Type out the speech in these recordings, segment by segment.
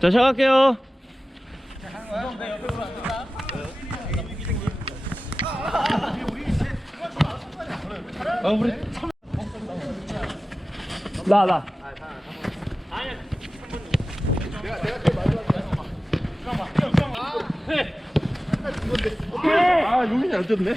자, 시작할게요. 아, 우리 나, 나. 아 용민이 안 떴네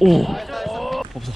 오. 없어.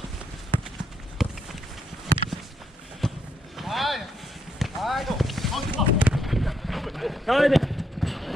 가야 돼.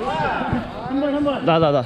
한 번, 한 번. 나, 나, 나.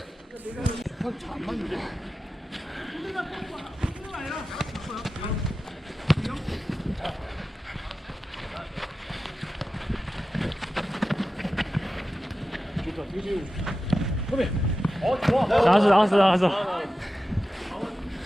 나왔어, 나왔어, 나왔어.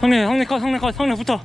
형님, 형님 컷, 형님 컷, 형님 붙어.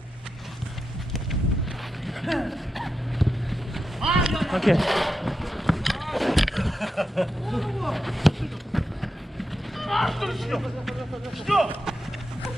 오케이.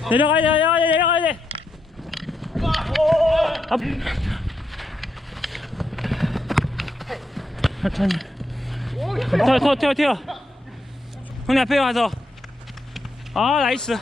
내려가야 돼, 내려가야 돼, 내려가야 돼. 앞. 천천히. 튀어, 튀어, 튀어, 튀어. 형님 앞에 가서. 아, 나이스.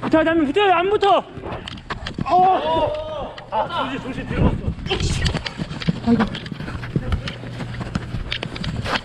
붙어야 되면 붙어야 안 붙어.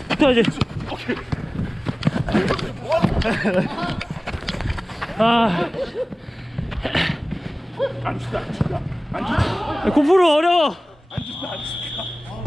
붙어야지. 아. 안 죽다, 안 죽다. 안 죽다. 고프로 어려워.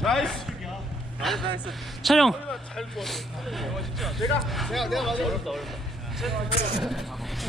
나이스 촬영. 내가 내가 맞아 어렵다 어렵다